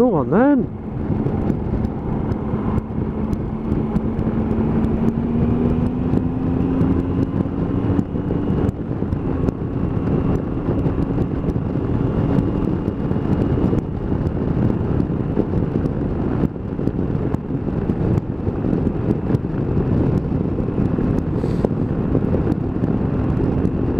Go on then.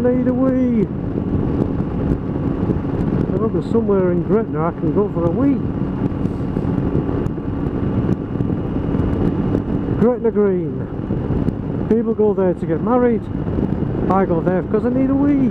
I need a wee. Oh, there's somewhere in Gretna I can go for a wee. Gretna Green. People go there to get married. I go there because I need a wee.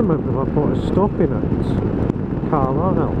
Can't remember I put a stop in at Carlisle.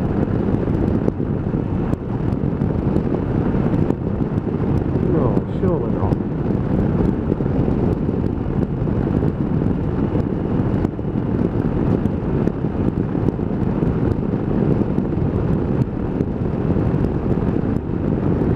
No, surely not.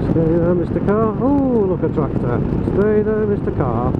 Stay there, Mr. Car. Oh, look a tractor. Stay there, Mr. Car.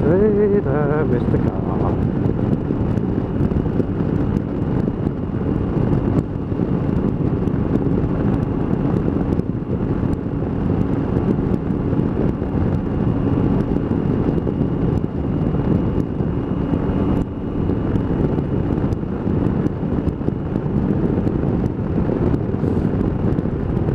Stay there, Mr. Car.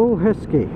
Low Hesket.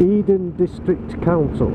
Eden District Council.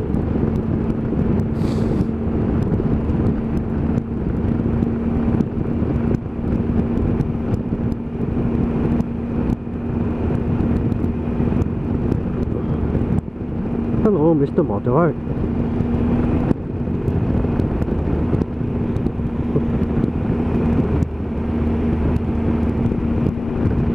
Hello, Mr. Motor.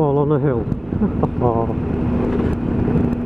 Football on a hill. Oh.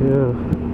yeah.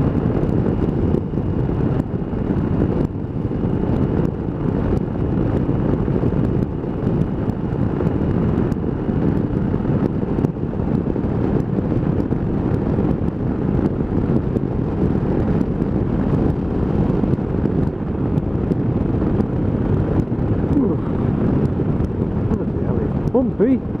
bum, fui.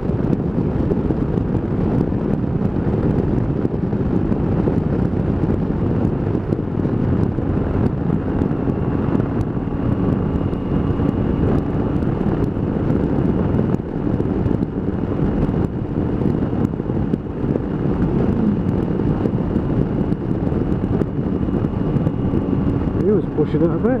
Pushing it a bit.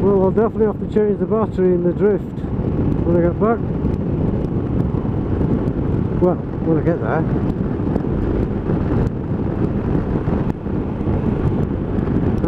Well, I'll definitely have to change the battery in the drift when I get back. Well, when I get there.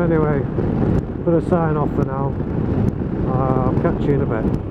Anyway, gonna sign off for now. Uh, I'll catch you in a bit.